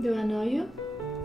Do I know you?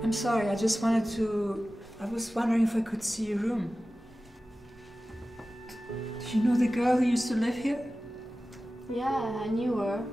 I'm sorry, I just wanted to. I was wondering if I could see your room. Do you know the girl who used to live here? Yeah, I knew her.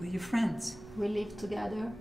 Were you friends? We lived together.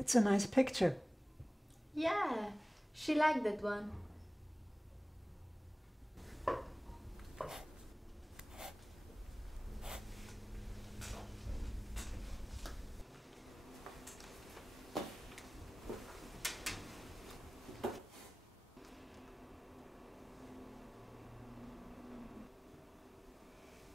That's a nice picture. Yeah, she liked that one.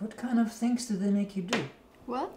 What kind of things do they make you do? What?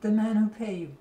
The men who pay you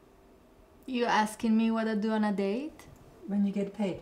You asking me what I do on a date? when you get paid.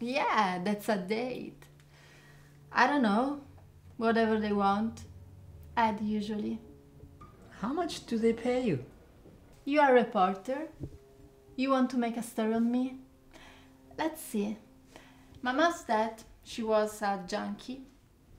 Yeah, that's a date. I don't know. Whatever they want. I'd usually. How much do they pay you? You are a reporter? You want to make a story on me? Let's see. My mom's dead. She was a junkie.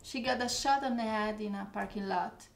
She got a shot on the head in a parking lot.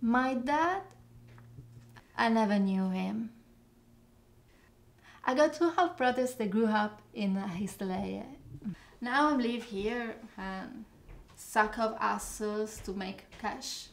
My dad? I never knew him. I got two half brothers that grew up in Histolia. Now I live here and suck up assholes to make cash.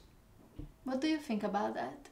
What do you think about that?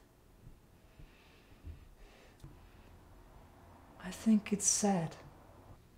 I think it's sad.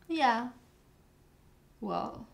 Yeah. Well,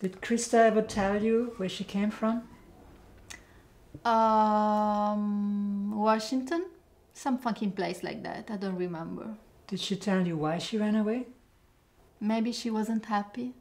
Did Krista ever tell you where she came from? um, Washington? Some fucking place like that. I don't remember. Did she tell you why she ran away? Maybe she wasn't happy.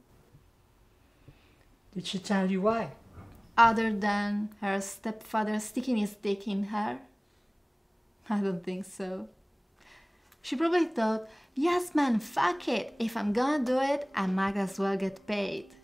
Did she tell you why? Other than her stepfather sticking his dick in her? I don't think so. She probably thought, yes man, fuck it. If I'm gonna do it, I might as well get paid.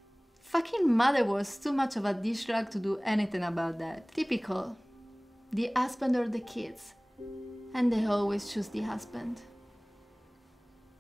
Fucking mother was too much of a dish rag to do anything about that. Typical. The husband or the kids. And they always choose the husband.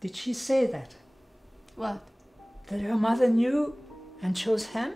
Did she say that? What? That her mother knew and chose him?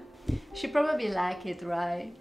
She probably liked it, right?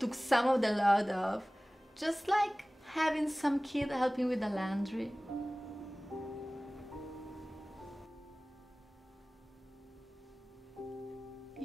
Took some of the load off. Just like having some kid helping with the laundry.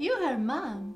You her mom.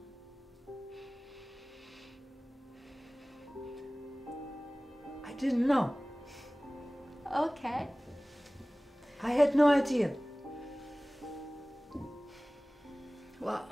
I didn't know. Okay. I had no idea. Well,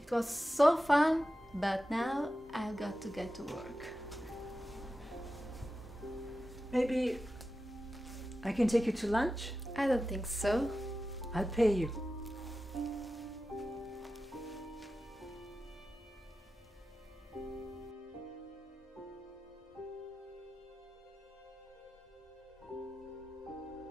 it was so fun, but now I've got to get to work. Maybe I can take you to lunch? I don't think so. I'll pay you.